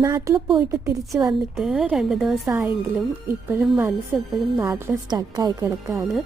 നാട്ടിൽ പോയിട്ട് തിരിച്ചു വന്നിട്ട് രണ്ട് ദിവസമായെങ്കിലും ഇപ്പോഴും മനസ്സെപ്പോഴും നാട്ടിൽ സ്റ്റക്കായി കിടക്കാണ്.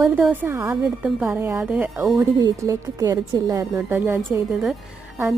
ഒരു ദിവസം ആവിടുത്തും പറയാതെ ഓടി വീട്ടിലേക്ക് കയറി ചെല്ലായിരുന്നു കേട്ടോ ഞാൻ ചെയ്തത്.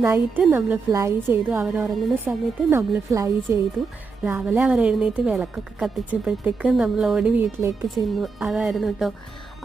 നൈറ്റ് നമ്മൾ ഫ്ലൈ ചെയ്തു. അവർ ഉറങ്ങുന്ന സമയത്ത് നമ്മൾ ഫ്ലൈ ചെയ്തു. രാവിലെ അവർ എഴുന്നേറ്റ് വിളക്കൊക്കെ കത്തിച്ചപ്പോഴത്തേക്ക് നമ്മൾ ഓടി വീട്ടിലേക്ക് ചെന്നു. അതായിരുന്നു കേട്ടോ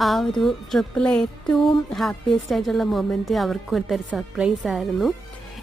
ആ ഒരു ട്രിപ്പിലെ ഏറ്റവും ഹാപ്പിയസ്റ്റ് ആയിട്ടുള്ള മൊമെന്റ് അവർക്ക് കൊടുത്തൊരു സർപ്രൈസ് ആയിരുന്നു.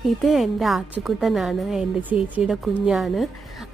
ഇത് എന്റെ ആച്ചുക്കുട്ടനാണ് എന്റെ ചേച്ചിയുടെ കുഞ്ഞാണ്.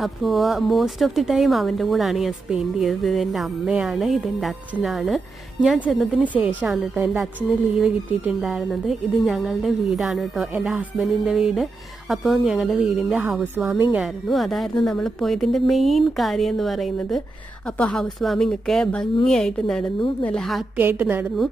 അപ്പോൾ മോസ്റ്റ് ഓഫ് ദി ടൈം അവന്റെ കൂടാണ് ഞാൻ സ്പെൻഡ് ചെയ്തത്. ഇത് എന്റെ അമ്മയാണ് ഇതെന്റെ അച്ഛനാണ്. ഞാൻ ചെന്നതിന് ശേഷമാണ് കേട്ടോ എന്റെ അച്ഛന് ലീവ് കിട്ടിയിട്ടുണ്ടായിരുന്നത്. ഇത് ഞങ്ങളുടെ വീടാണ് കേട്ടോ എന്റെ ഹസ്ബൻഡിന്റെ വീട്. അപ്പോൾ ഞങ്ങളുടെ വീടിന്റെ ഹൗസ് വാമിംഗ് ആയിരുന്നു. അതായിരുന്നു നമ്മൾ പോയതിന്റെ മെയിൻ കാര്യം എന്ന് പറയുന്നത്. അപ്പോൾ ഹൗസ് വാമിംഗ് ഒക്കെ ഭംഗിയായിട്ട് നടന്നു നല്ല ഹാപ്പി ആയിട്ട് നടന്നു.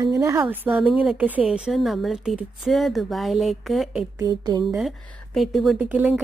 അങ്ങനെ ഹൗസ് വാമിങ്ങിനൊക്കെ ശേഷം നമ്മൾ തിരിച്ച് ദുബായിലേക്ക് എത്തിയിട്ടുണ്ട്. പെട്ടിപ്പൊട്ടിക്കലും